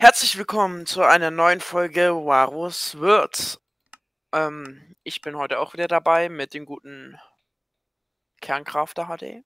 Herzlich willkommen zu einer neuen Folge Warus wird. Ähm, ich bin heute auch wieder dabei mit dem guten Kernkrafter HD.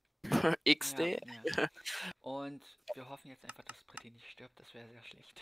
XD. Ja, ja. Und wir hoffen jetzt einfach, dass Pretty nicht stirbt. Das wäre sehr schlecht.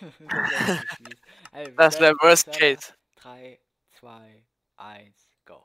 das wäre Worst Case. 3, 2, 1, go.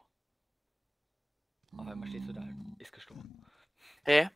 Auf einmal stehst du da. Ist gestorben. Hä? Hey,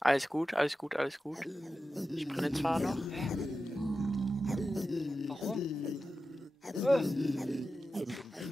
alles gut, alles gut, alles gut. Ich brenne zwar noch. Warum? Äh,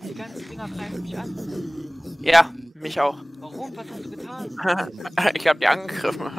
die ganzen Dinger greifen mich an. Ja, mich auch. Warum? Was hast du getan? ich hab die angegriffen.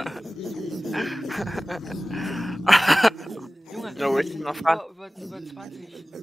Junge, no, du ich bist noch über, über, über 20.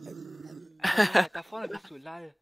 Ah, da vorne bist du lall.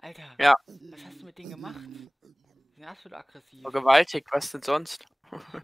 Alter. Ja. Was hast du mit denen gemacht? Die sind absolut aggressiv. So gewaltig, was denn sonst? Junge.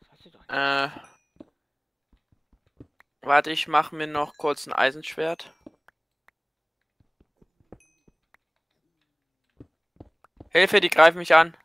Das hast du doch nicht. Äh. Warte, ich mache mir noch kurz ein Eisenschwert. Hilfe, die greifen mich an.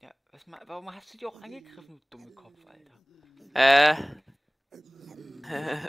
Ja, was warum hast du die auch angegriffen, du dumme Kopf, Alter? Äh.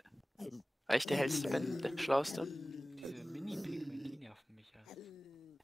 Weil ich der hellste bin, der schlauste. Diese Mini-Pigment, die nerven mich ja.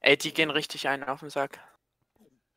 Ey, die gehen richtig einen auf den Sack.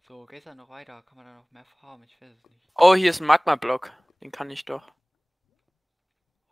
So, gestern noch weiter. Kann man da noch mehr farmen? Ich weiß es nicht. Oh, hier ist ein Magma-Block. Den kann ich doch.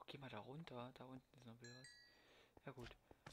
Geh mal da runter. Da unten ist noch was. Ja gut.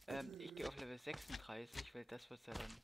Ähm, ich gehe auf Level 36, weil das wird ja dann...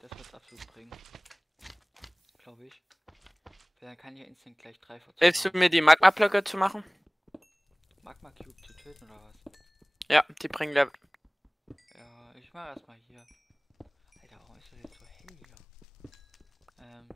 Das wird absolut bringen. Glaube ich. Weil dann kann ich ja instant gleich drei verzaubern. Hilfst du mir die Magma-Blöcke zu machen? Magma Cube zu töten oder was? Ja, die bringen Level. Ja, ich mach erstmal hier. Alter, warum ist das jetzt so hell hier? Ähm,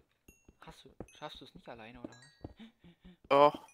hast du, schaffst du es nicht alleine oder was? Doch.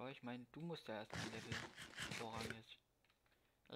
Ja, ich meine, du musst ja erst ein Level vorrangig.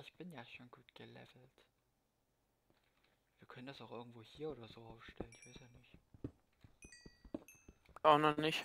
Ich bin ja schon gut gelevelt. Wir können das auch irgendwo hier oder so aufstellen, ich weiß ja nicht. Auch noch nicht.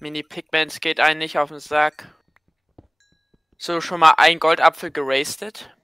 Mini-Pigments geht einen nicht auf den Sack. So, schon mal ein Goldapfel gerastet.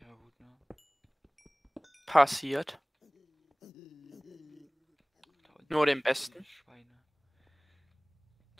Ja gut, ne? Passiert. Nur den besten.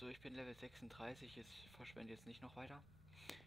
So, ich bin Level 36, jetzt verschwende jetzt nicht noch weiter.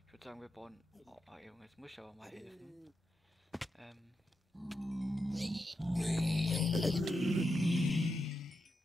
Ich würde sagen, wir bauen... Oh, oh Junge, jetzt muss ich aber mal helfen. Ähm...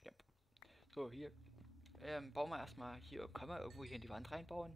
Ja. So, hier. Ähm, bauen wir erstmal hier. Können wir irgendwo hier in die Wand reinbauen?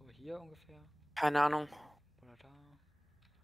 So, hier ungefähr. Keine Ahnung. Oder da.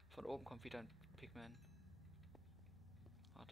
Von oben kommt wieder ein Pigman.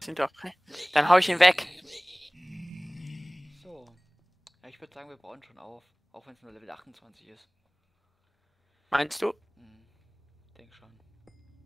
Sind doch. Dann hau ich ihn weg. So. Ja, ich würde sagen, wir bauen schon auf. Auch wenn es nur Level 28 ist. Meinst du? Hm, denk schon.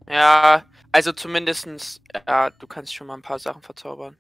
Ja, also zumindestens, ja, du kannst schon mal ein paar Sachen verzaubern.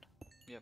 Ja.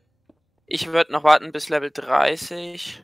Ich würde noch warten bis Level 30.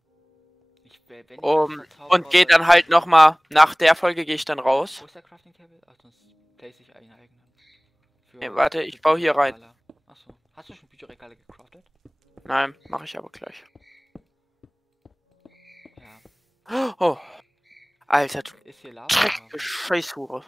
Ich, Um, und gehe dann halt nochmal, nach der Folge gehe ich dann raus. Wo ist der Crafting Table? Ach, sonst place ich einen eigenen. Nee, warte, ich baue hier rein. Achso. Hast du schon Bücherregale gecraftet? Nein, mache ich aber gleich. Oh. Alter, du Ist hier Lava? Dreck, oder du was? Scheißhure.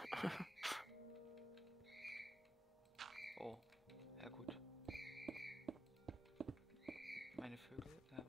Oh, ja gut. Meine Vögel, ähm,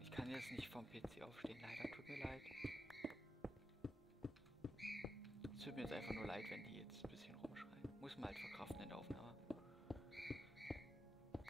ich kann jetzt nicht vom PC aufstehen, leider, tut mir leid. Es tut mir jetzt einfach nur leid, wenn die jetzt ein bisschen rumschreien. Muss man halt verkraften in der Aufnahme.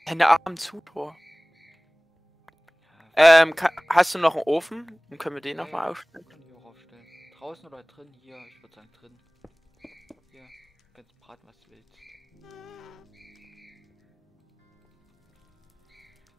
Hände Arm zu, Tor. Ähm, hast du noch einen Ofen? Dann können wir den Ja, nochmal aufstellen. auch aufstellen. Draußen oder drin? Hier, ich würde sagen drin. Hier, kannst braten, was du willst.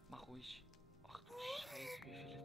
Mach ruhig. Ach du Scheiße, wie viele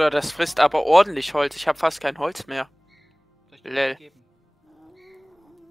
Bruder, das frisst aber ordentlich Holz. Ich habe fast kein Holz mehr. Lel.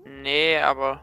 Nee, aber.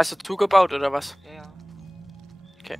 Hast du zugebaut oder was? Ja, ja. Okay.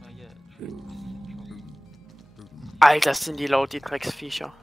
Alter, sind die laut, die Drecksviecher.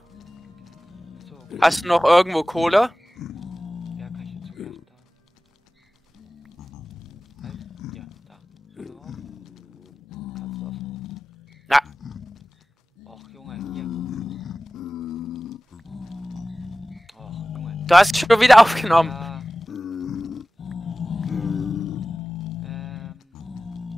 Hast du noch irgendwo Kohle? ja, kann ich dir zulassen da. Halt, ja, da. So. Kannst du offen. Na. Och, Junge, hier. Och, Junge. Du hast schon wieder aufgenommen. Ja.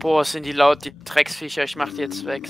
Boah, sind die laut, die Drecksviecher. Ich mach die jetzt weg.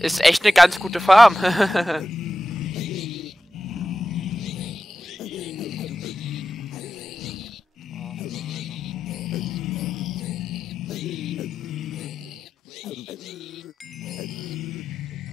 Ist echt eine ganz gute Farm.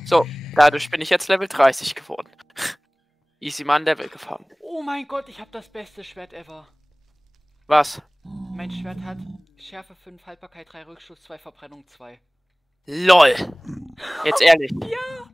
so, dadurch bin ich jetzt Level 30 geworden. Easy Mann Level gefahren. Oh mein Gott, ich habe das beste Schwert ever. Was? Mein Schwert hat Schärfe 5, Haltbarkeit 3, Rückstoß 2, Verbrennung 2. LOL. Jetzt ehrlich. Ja.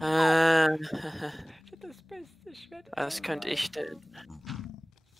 Äh, Das beste Schwert was könnte ich denn?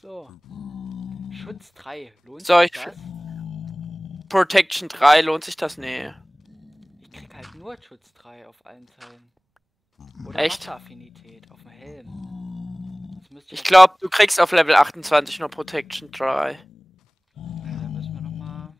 So. Schutz 3. Lohnt Soll sich ich- das? Protection 3, lohnt sich das? Nee. Ich krieg halt nur Schutz 3 auf allen Teilen. Oder Echt? Ich ja- glaube, du kriegst auf Level 28 noch Protection 3. Ja, dann müssen wir nochmal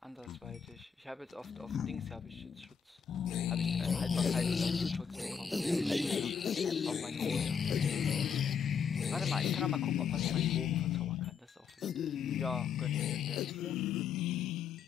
andersweitig. Ich habe jetzt oft auf Dings habe ich jetzt Schutz. Habe ich äh, Haltbarkeit und Schutz bekommen. Auf meinen Bogen. Warte mal, ich kann auch mal gucken, ob man meinen Bogen verzaubern kann. Das ist auch wichtig. Ja, gönn.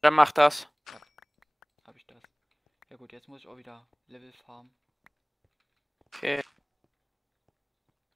Dann mach das. Habe ich das. Ja gut, jetzt muss ich auch wieder Level farmen. Okay.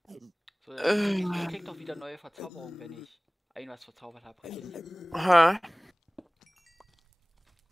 So, krieg ich, krieg doch wieder neue Verzauberungen, wenn ich ein was verzaubert habe, richtig? Aha.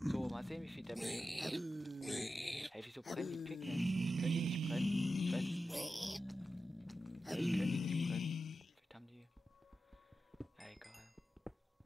So, mal sehen, wie viel Damage ich. Hey, wieso brennen die Picnics? Ich können die nicht brennen. Ich weiß es nicht. Ich können die nicht brennen. Vielleicht haben die. Ja, egal.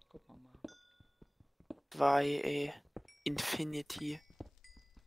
Gucken wir mal. 2, ey. Infinity.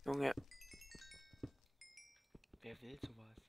Junge. Wer will sowas?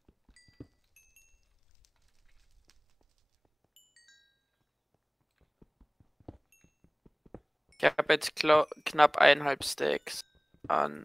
Ich habe jetzt knapp eineinhalb Stacks an.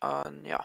An, ja.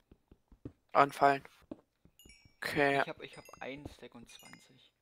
Anfallen. Okay. Ich hab, ich hab ein Stack und 20.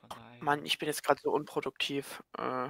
Von daher. Mann, ich bin jetzt gerade so unproduktiv. Äh,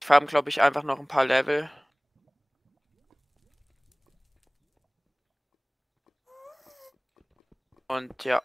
ich farm, glaube ich, einfach noch ein paar Level. Und ja.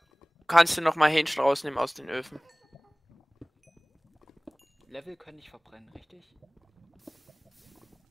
Kannst du noch mal Hähnchen rausnehmen aus den Öfen? Level können nicht verbrennen, richtig?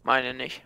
Meine nicht.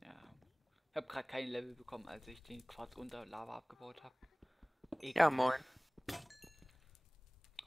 Ja. Ich hab gerade kein Level bekommen, als ich den Quarz unter Lava abgebaut habe. Ja, moin.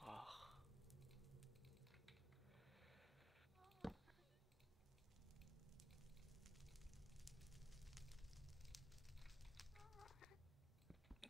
Ach.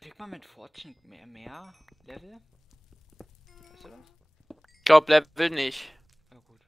Kriegt man mit Fortune mehr, mehr Level? Weißt du das? Ich glaube, Level nicht. Ja gut.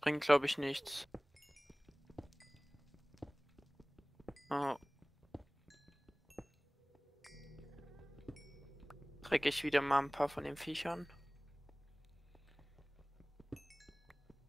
Bringt, glaube ich, nichts. Oh. Krieg ich wieder mal ein paar von den Viechern.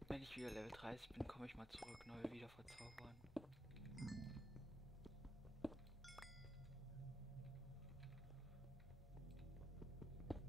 Wenn ich wieder Level 30 bin, komme ich mal zurück, neue wieder verzaubern.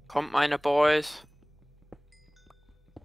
Kommt meine Boys.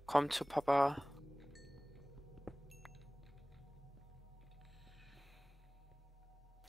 Kommt zu Papa.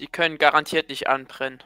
Die können garantiert nicht anbrennen.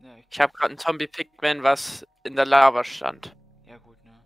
Ja, ich, Ich habe gerade einen Zombie Pigman, was in der Lava stand. ja gut, ne?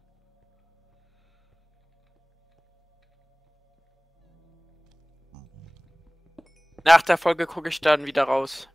Nach der Folge gucke ich dann wieder raus.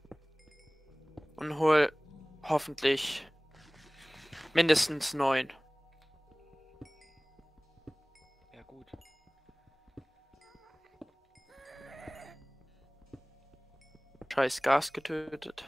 Und hol hoffentlich mindestens neun. Scheiß Gas getötet.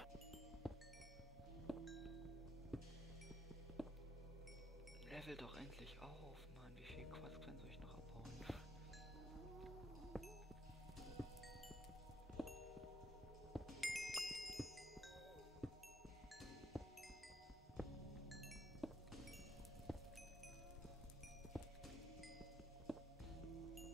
Level doch endlich auf, Mann. Wie viel Quarzquellen soll ich noch abbauen?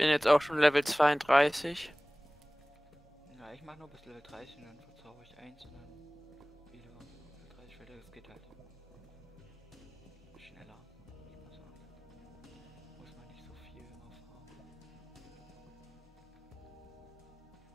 Bin jetzt auch schon Level 32. Ja, ich mach nur bis Level 30 und dann verzauber ich eins und dann wieder Level 30 weiter. Das geht halt schneller. muss man. Muss man nicht so viel immer farmen.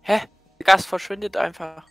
Hä? Der Gas verschwindet einfach.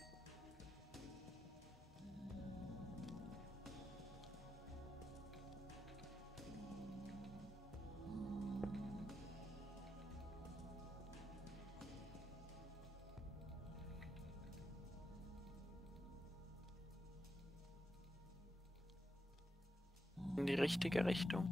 In die richtige Richtung.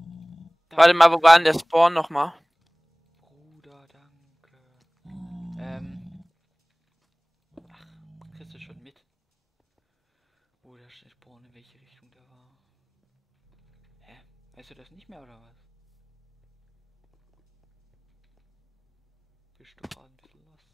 Warte mal, wo war denn der Spawn nochmal? Bruder, danke. Ähm. Ach, kriegst du schon mit? Wo der Spawn, in welche Richtung der war? Hä? Weißt du das nicht mehr oder was? Bist du gerade ein bisschen lost?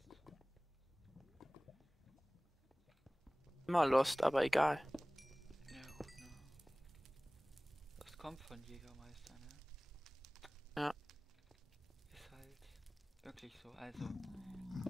Immer lost, aber egal. Kommt von Jägermeister, ne? Ja. Ist halt wirklich so. Also,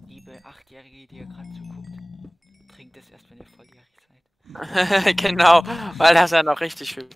liebe Achtjährige, die ihr gerade zuguckt, trinkt es erst, wenn ihr volljährig seid. genau, weil das ja noch richtig viel.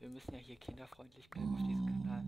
Wir müssen ja hier kinderfreundlich bleiben auf diesem Kanal.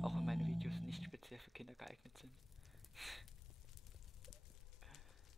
Auch wenn meine Videos nicht speziell für Kinder geeignet sind.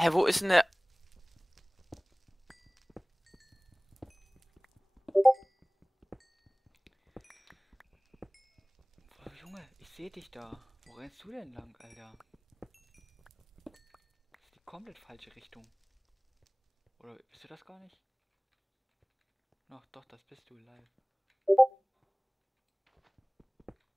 Hä, wo ist denn der? Oh, Sehe dich da. Wo rennst du denn lang, Alter? Das ist die komplett falsche Richtung. Oder bist du das gar nicht? Ach doch, das bist du live.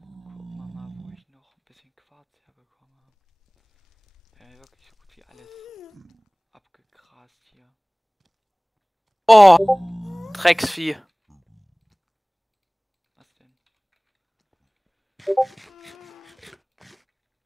Gucken wir mal, wo ich noch ein bisschen Quarz herbekomme. Ja, wirklich so gut wie alles abgegrast hier. Oh, Drecksvieh. Was denn?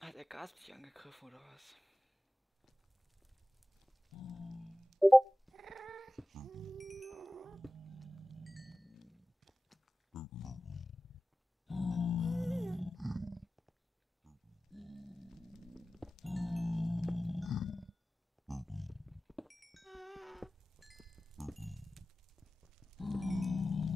Hat er Gas dich angegriffen oder was?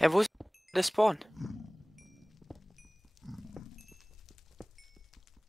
Hä, wo ist der Spawn?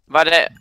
War der.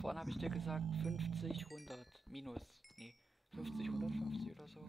Vorhin habe ich dir gesagt 50, 100 minus. Nee, 50, 150 oder so.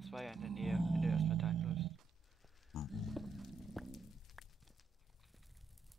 Das war ja in der Nähe, wenn du erstmal dahin läufst.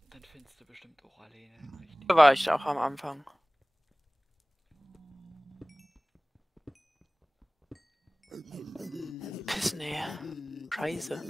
Dann findest du bestimmt auch alle in den richtigen. Da war ich auch am Anfang. Piss, nee. Scheiße.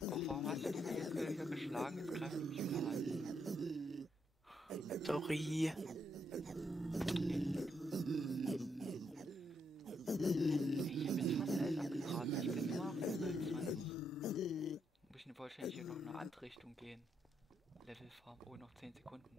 Och, warum hast du dich jetzt wieder geschlagen? Jetzt greifst du mich wieder an. Sorry. Ich hab jetzt fast alles abgegraben. Ich bin nur auf 29. Muss ich wahrscheinlich hier noch in eine andere Richtung gehen. Level Farm. Oh, noch 10 Sekunden.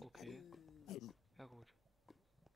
Okay. Ja gut.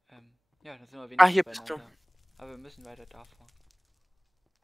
Ähm, ja, dann sind wir wenigstens hier bist du. Aber wir müssen weiter da fahren.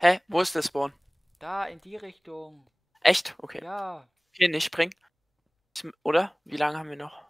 Hä, wo ist der Spawn? Da, in die Richtung. Echt? Okay. Ja, Hier nicht springen. Oder? Wie lange haben wir noch?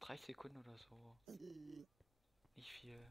30 Sekunden oder so. Nicht viel.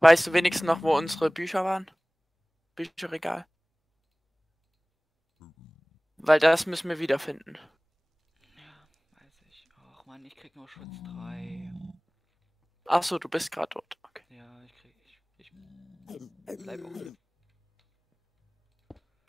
Weißt du wenigstens noch, wo unsere Bücher waren? Bücherregal? Weil das müssen wir wiederfinden. Weiß ich. Krieg nur Schutz 3. Achso, du bist gerade dort. Okay. Ja, ich krieg. Ich, ich bleib auch hier.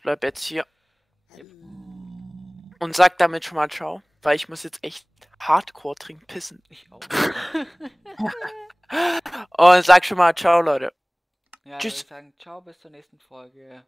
Bleib jetzt hier. Yep. Und sag damit schon mal ciao. Weil ich muss jetzt echt hardcore trinken pissen. Ich auch. Und sag schon mal ciao, Leute. Ja, Tschüss. Tschüss. sagen ciao bis zur nächsten Folge.